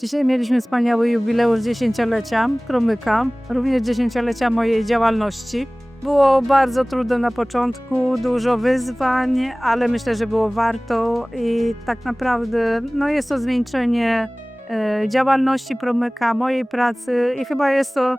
Dzisiaj mieliśmy wspaniały jubileusz dziesięciolecia Promyka, również dziesięciolecia mojej działalności. Było bardzo trudno na początku, dużo wyzwań, ale myślę, że było warto i tak naprawdę no jest to zwieńczenie e, działalności Promyka, mojej pracy i chyba jest to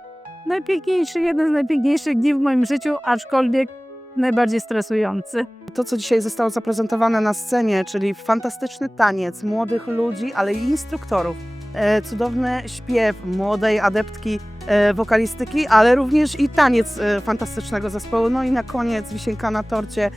najpiękniejszy, jeden z najpiękniejszych dni w moim życiu, aczkolwiek najbardziej stresujący. To, co dzisiaj zostało zaprezentowane na scenie, czyli fantastyczny taniec młodych ludzi, ale i instruktorów. E, cudowny śpiew młodej adeptki e, wokalistyki, ale również i taniec e, fantastycznego zespołu. No i na koniec wisienka na torcie,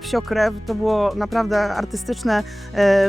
psiokrew. To było naprawdę artystyczne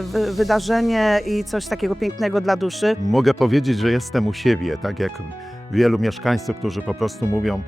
wy, wydarzenie i coś takiego pięknego dla duszy. Mogę powiedzieć, że jestem u siebie, tak jak wielu mieszkańców, którzy po prostu mówią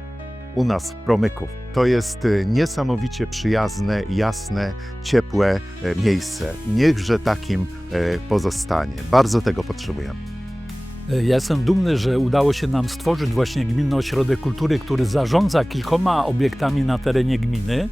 u nas w Promyku. To jest y, niesamowicie przyjazne, jasne, ciepłe e, miejsce. Niechże takim e, pozostanie. Bardzo tego potrzebujemy. Ja jestem dumny, że udało się nam stworzyć właśnie Gminny Ośrodek Kultury, który zarządza kilkoma obiektami na terenie gminy.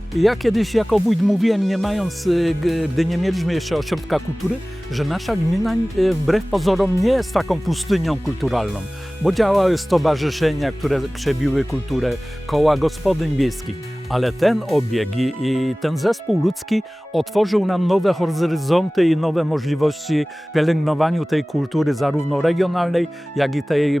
Ja kiedyś jako wójt mówiłem, nie mając, y, gdy nie mieliśmy jeszcze ośrodka kultury, że nasza gmina y, wbrew pozorom nie jest taką pustynią kulturalną, bo działały stowarzyszenia, które przebiły kulturę, koła gospodyń wiejskich. Ale ten obieg i, i ten zespół ludzki otworzył nam nowe horyzonty i nowe możliwości w pielęgnowaniu tej kultury, zarówno regionalnej, jak i tej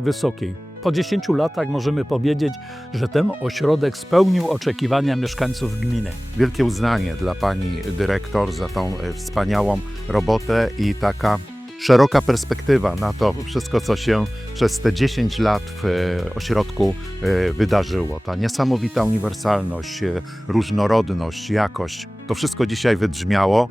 wysokiej. Po 10 latach możemy powiedzieć, że ten ośrodek spełnił oczekiwania mieszkańców gminy. Wielkie uznanie dla pani dyrektor za tą e, wspaniałą robotę i taka szeroka perspektywa na to wszystko, co się przez te 10 lat w e, ośrodku e, wydarzyło. Ta niesamowita uniwersalność, e, różnorodność, jakość. To wszystko dzisiaj wybrzmiało.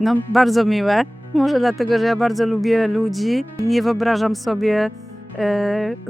No, bardzo miłe. Może dlatego, że ja bardzo lubię ludzi. Nie wyobrażam sobie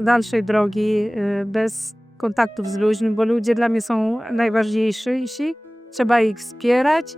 dalszej drogi bez kontaktów z ludźmi, bo ludzie dla mnie są najważniejsi. Trzeba ich wspierać,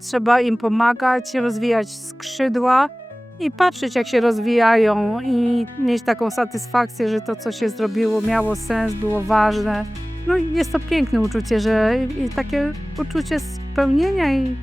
trzeba im pomagać, rozwijać skrzydła i patrzeć, jak się rozwijają i mieć taką satysfakcję, że to, co się zrobiło, miało sens, było ważne. No jest to piękne uczucie, że takie uczucie spełnienia i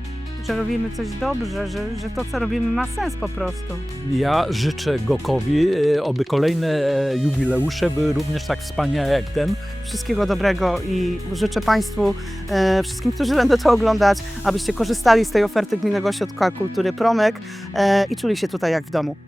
że robimy coś dobrze, że, że to, co robimy, ma sens po prostu. Ja życzę Gokowi, e, oby kolejne e, jubileusze były również tak wspaniałe jak ten. Wszystkiego dobrego i życzę Państwu, e, wszystkim, którzy będą to oglądać, abyście korzystali z tej oferty Gminnego Ośrodka Kultury Promek e, i czuli się tutaj jak w domu.